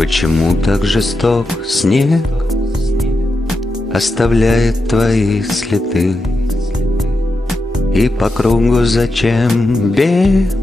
Почему так жесток снег Оставляет твои следы? И по кругу зачем бег?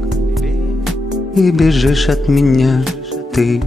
И бежишь от меня ты.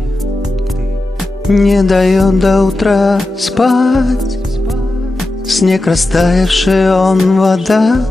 Не дает до утра спать. Снег растаявший, он вода.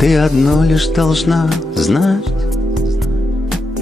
Ты одно лишь должна знать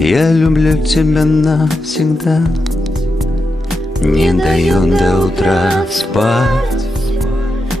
Я люблю тебя навсегда. Не дает до утра спать.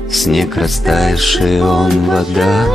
Снег растаявший, он вода.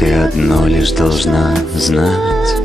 Ты одно лишь должна знать.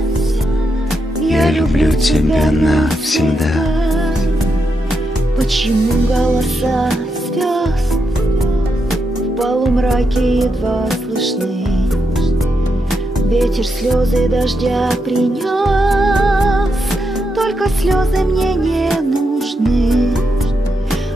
Я люблю тебя навсегда. Почему голоса звезд В полумраке едва слышны Ветер слезы дождя принес Только слезы мне не нужны.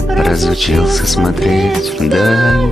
Разучился смотреть вдаль.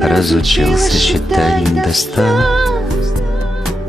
Разучился считать до ста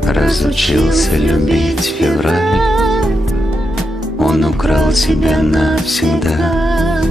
Разучился любить февраль. Он украл тебя навсегда.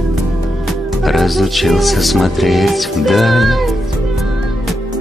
Разучился смотреть вдаль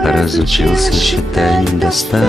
Разучился считать до ста.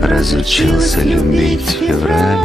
Разучился любить февраль.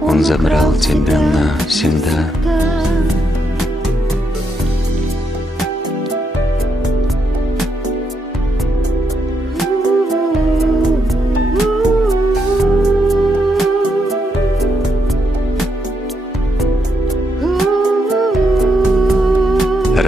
Он забрал тебя навсегда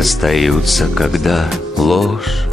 Расстаются, когда ложь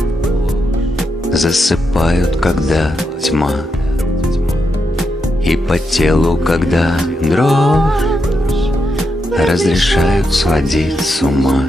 Засыпают, когда тьма. И по телу, когда дрожь Разрешают сводить с ума.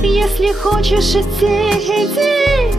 Если хочешь идти, иди.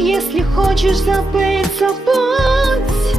Если хочешь забыть, забудь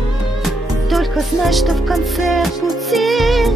Только знай, что в конце пути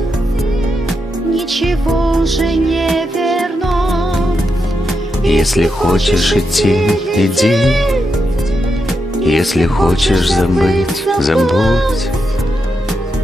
Ничего уже не вернуть Если хочешь идти, иди. Если хочешь забыть, забудь.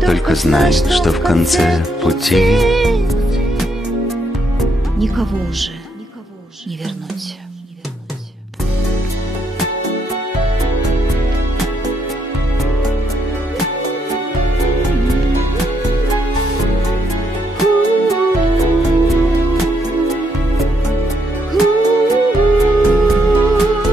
Только знай, что в конце пути. Никого уже